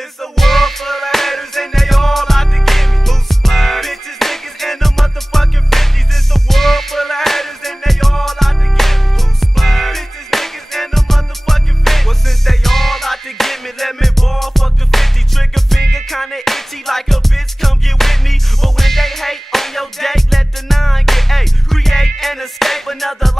It's a world full of haters and they all out to get me. Loose splash. Bitches, niggas, and the motherfucking 50s. It's a world full of haters and they all out to get me. Loose splash. Bitches, niggas, and the motherfucking 50s. Well, since they all out to get me, let me ball fuck the 50. Trigger finger kinda itchy like a bitch, come get with me. But when they hate on your date, let the nine get A. Create and escape another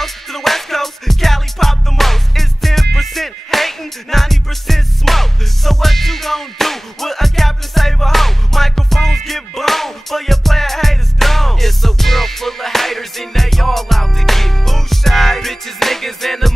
Coast, to the West Coast, Cali pop the most. It's 10% hating, 90% smoke. So what you gon' do with a captain save a hoe? Microphones get blown for your player haters dome. It's a world full of haters and they all out to get. Who shy? Bitches, niggas, and the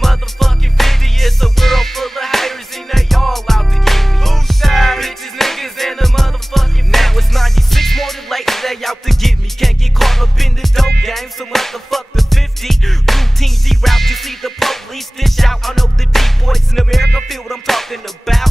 America feel what I'm talking about.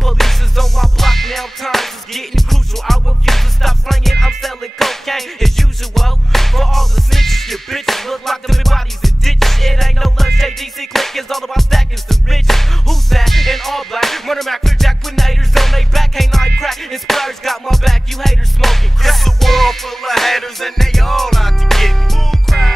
Police is on my block now, times is getting crucial. I refuse to stop slanging, I'm selling cocaine as usual. For all the snitches, your bitches look like them bodies in ditches. It ain't no love, JDC click, it's all about stacking some riches. Who's that in all black? Murder Mac, for Jack with naders on they back, ain't like crack. Inspires got my back, you haters smoking crack. It's a world full of haters and they all out to get me.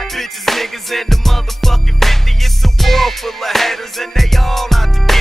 Bitches, niggas, and the motherfucking 50. It's a world full of haters and they all out to get me.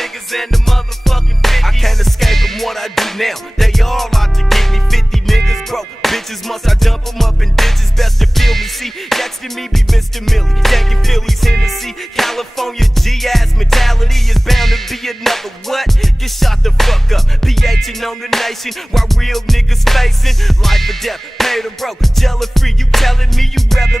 Niggas, and the motherfucking 50. I can't escape from what I do now. They all out to get me. 50 niggas broke. Bitches, must I dump them up in ditches? Best to feel me. See, next to me be Mr. Millie. Yankee Phillies, Hennessy, California G ass mentality is bound to be another what? Get shot the fuck up. PHing on the nation while real niggas facing life or death. Paid or broke, jealous free. You telling me you rather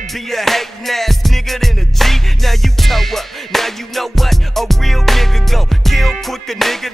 be a hating ass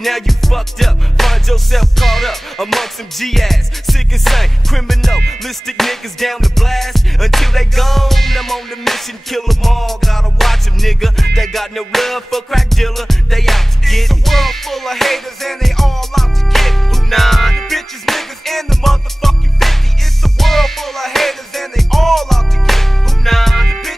Now you fucked up. Find yourself caught up amongst some G ass, sick and sane, criminal, listed niggas down the blast until they gone. I'm on the mission, kill 'em all. Gotta watch 'em, nigga. They got no love for crack dealer.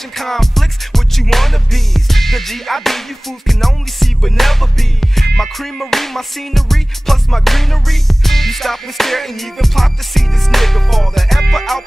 Altercation, conflicts with you wannabes. The GIB you fools can only see but never be. My creamery, my scenery, plus my greenery. You stop and stare and even plot to see this nigga fall. The Emperor Al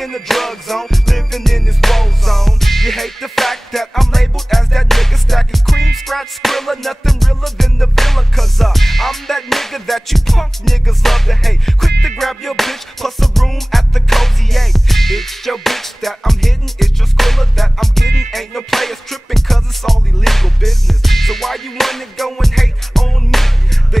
zone, living in this woe zone. You hate the fact that I'm labeled as that nigga stacking cream, scratch, skrilla, nothing realer than the villain. Cause uh, I'm that nigga that you punk niggas love to hate. Quick to grab your bitch, plus a room at the cozy eight. It's your bitch that I'm hitting, it's your skrilla that I'm getting. Ain't no players tripping cause it's all illegal business. So why you wanna go and hate on me? The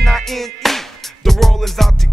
N-I-N-E, the rollers out to